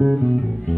Mm-hmm.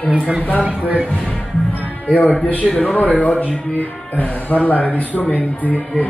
È un cantante e ho il piacere e l'onore oggi di eh, parlare di strumenti che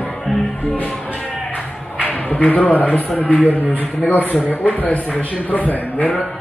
potete trovare allo stand di Your Music, un negozio che oltre ad essere centro Fender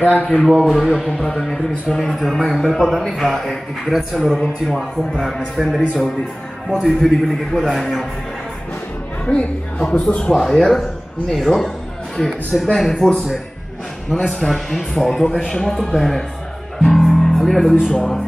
è anche il luogo dove io ho comprato i miei primi strumenti ormai un bel po' d'anni fa e, e grazie a loro continuo a comprarne, spendere i soldi molti di più di quelli che guadagno. Qui ho questo Squire nero che sebbene forse non esca in foto esce molto bene livello di suono.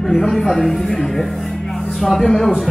Quindi non mi fate intimidire suona più o meno così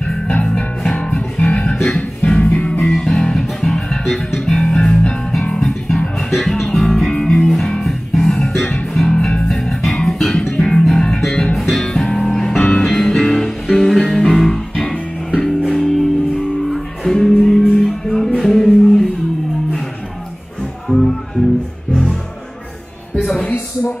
pesa pochissimo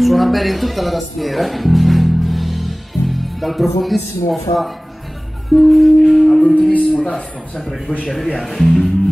suona bene in tutta la tastiera. Dal profondissimo fa all'ultimissimo tasto sempre che voi ci arriviate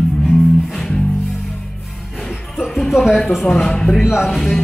tutto, aperto suona brillante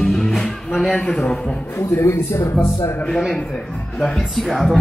ma neanche troppo. Utile quindi sia per passare rapidamente dal pizzicato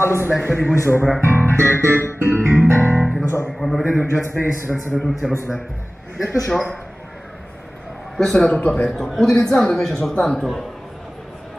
allo slap di qui sopra. Che lo so quando vedete un jazz bass pensate tutti allo slap detto ciò questo era tutto aperto. Utilizzando invece soltanto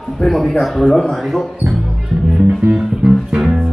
il primo picato quello al manico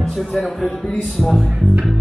si ottiene un credibilissimo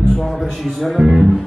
suono precision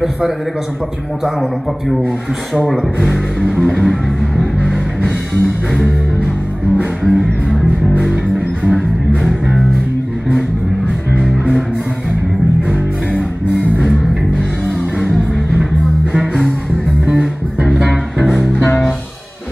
per fare delle cose un po' più Motown, un po' più, più soul.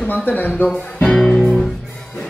mantenendo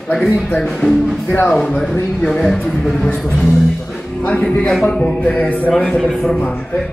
la grinta, il growl, il ringhio che è tipico di questo strumento. Anche il piega al palponte è estremamente performante.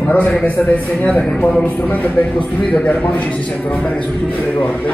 Una cosa che mi è stata insegnata è che quando lo strumento è ben costruito gli armonici si sentono bene su tutte le corde.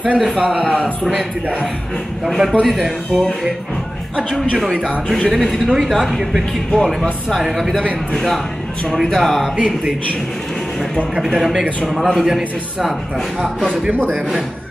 Fender fa strumenti da, da un bel po' di tempo e aggiunge novità, aggiunge elementi di novità che per chi vuole passare rapidamente da sonorità vintage, come può capitare a me che sono malato di anni 60, a cose più moderne,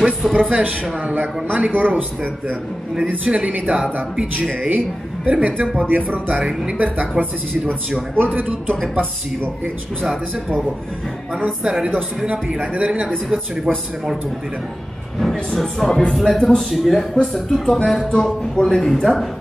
questo professional con manico roasted in edizione limitata PJ permette un po' di affrontare in libertà qualsiasi situazione. Oltretutto è passivo e scusate se è poco, ma non stare a ridosso di una pila in determinate situazioni può essere molto utile messo il suono più flat possibile, questo è tutto aperto con le dita.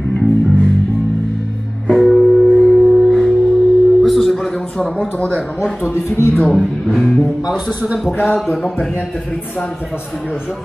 suono molto definito, ma allo stesso tempo caldo e non per niente frizzante, fastidioso.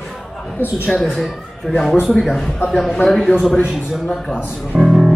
Che succede se togliamo questo ricambio? Abbiamo un meraviglioso precision classico.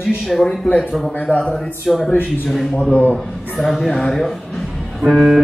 reagisce con il plettro come da tradizione precisione in modo straordinario. Eh,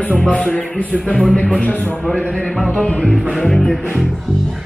questo è un basso che visto il tempo che mi è concesso non dovrei tenere in mano tanto perché fa veramente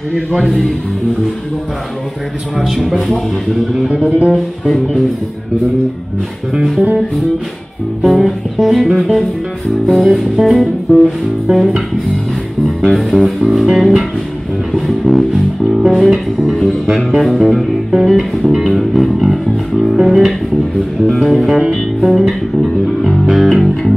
venire voglia di, di comprarlo oltre che di suonarci un bel po'.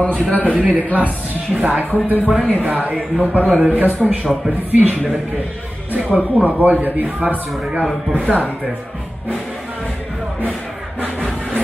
Quando si tratta di unire classicità e contemporaneità e non parlare del custom shop è difficile perché se qualcuno ha voglia di farsi un regalo importante,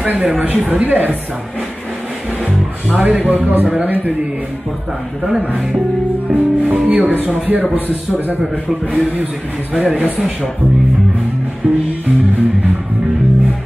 spendere una cifra diversa, ma avere qualcosa veramente di importante tra le mani, io che sono fiero possessore sempre per colpa di The Music di svariati custom shop,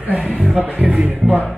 eh, vabbè che dire, qua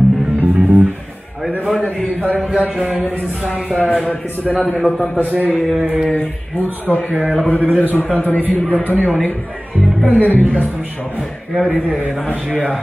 Di fare un viaggio negli anni 60 perché siete nati nell'86 e Woodstock la potete vedere soltanto nei film di Antonioni? Prendetevi il custom shop e avrete la magia.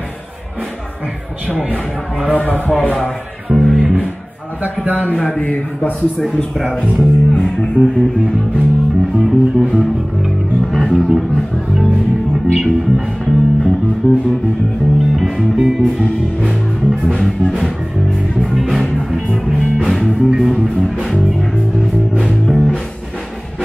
Eh, facciamo una roba un po' alla, alla Duck Dunn di il bassista dei Blues Brothers.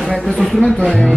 Beh, questo strumento è,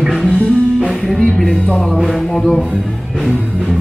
incredibile, il tono lavora in modo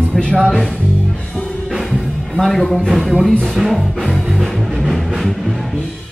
speciale, manico confortevolissimo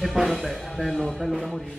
e poi vabbè, bello, bello da morire.